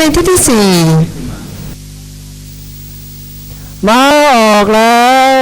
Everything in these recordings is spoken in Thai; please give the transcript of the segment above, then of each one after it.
เลขที่ที่สี่มาออกแล้ว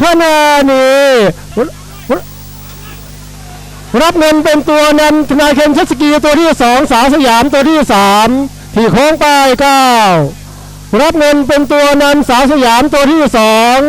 ขณะนี้รับเงินเป็นตัวนำธนาเคนชัสกีตัวที่สองสาวสยามตัวที่สามที่โค้งป้ายเก้ารับเงินเป็นตัวนำสาวสยามตัวที่สอง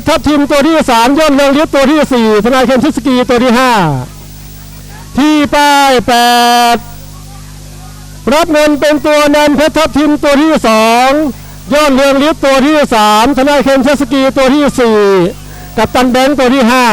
ชรทัพทิมตัวที่สามยอดเรืองฤทธิ์ตัวที่สี่ธนาเคนชัสกีตัวที่ห้าที่ป้ายแปดรับเงินเป็นตัวนำเพชรทัพทิมตัวที่สองยอดเรืองฤทธิ์ตัวที่สามธนาเคนชัสกีตัวที่สี่กับตันแบงค์ตัวที่ห้า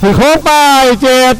ที่โค้งป้ายเจ็ด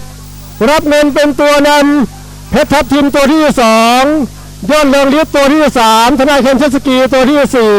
รับเงินเป็นตัวนำเพชรทัพทิมตัวที่สอง ยอดเรืองฤทธิ์ตัวที่สามธนาเคนเชสกีตัวที่สี่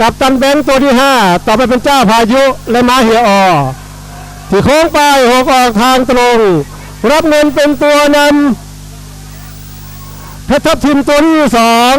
กับตันแบงตัวที่ห้าต่อไปเป็นเจ้าพายุและม้าเหียออที่โค้งไปหกออกทางตรง รับเงินเป็นตัวนำเพชรทัพทิมตัวที่สอง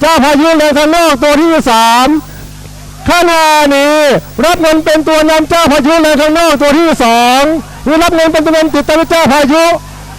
เจ้าพายุแรงทางนอกตัวที่สามขณะนี้รับเงินเป็นตัวนำเจ้าพายุในข้างนอกตัวที่สองหรือรับเงินเป็นตัวนำติดตามเจ้าพายุ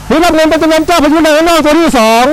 หรือรับเงินเป็นตัวนำเจ้าพายุในข้างนอกตัวที่สอง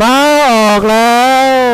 มาออกแล้ว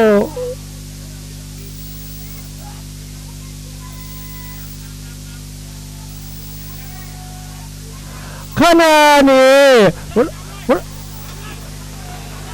ขณะนี้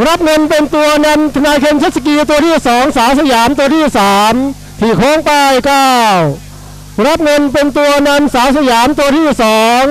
รับเงินเป็นตัวนำธนาเคนชัสกีตัวที่สองสาวสยามตัวที่สามที่โค้งป้ายเก้ารับเงินเป็นตัวนำสาวสยามตัวที่สอง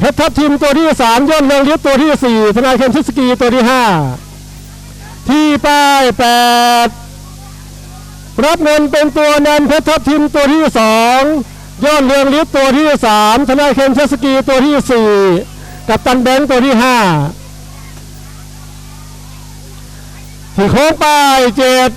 เพชรทัพทิมตัวที่สามยอดเรืองฤทธิ์ตัวที่สี่ธนาเคนชัสกีตัวที่ห้าที่ป้ายแปดรับเงินเป็นตัวนำเพชรทัพทิมตัวที่สองยอดเรืองฤทธิ์ตัวที่สามธนาเคนชัสกีตัวที่สี่กับตันแบงตัวที่ห้าที่โค้งป้ายเจ็ด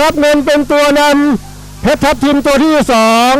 รับเงินเป็นตัวนำเพชรทัพทิมตัวที่สอง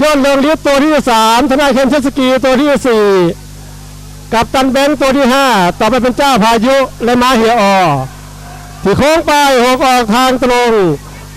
ยอดเรืองฤทธิ์ตัวที่สามธนาเคนเชสกีตัวที่สี่กับตันแบงค์ตัวที่ห้าต่อไปเป็นเจ้าพายุและมาเหียออที่โค้งไปหกออกทางตรง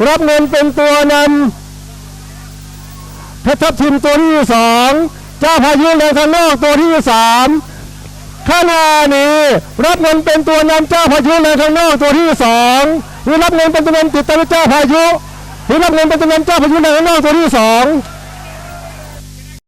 รับเงินเป็นตัวนำเพชรทัพทิมตัวที่สองเจ้าพายุแรงทางนอกตัวที่สามขณะนี้รับเงินเป็นตัวนำเจ้าพายุในทางนอกตัวที่สองหรือรับเงินเป็นตัวนำติดตามเจ้าพายุหรือรับเงินเป็นตัวนำเจ้าพายุในทางนอกตัวที่สอง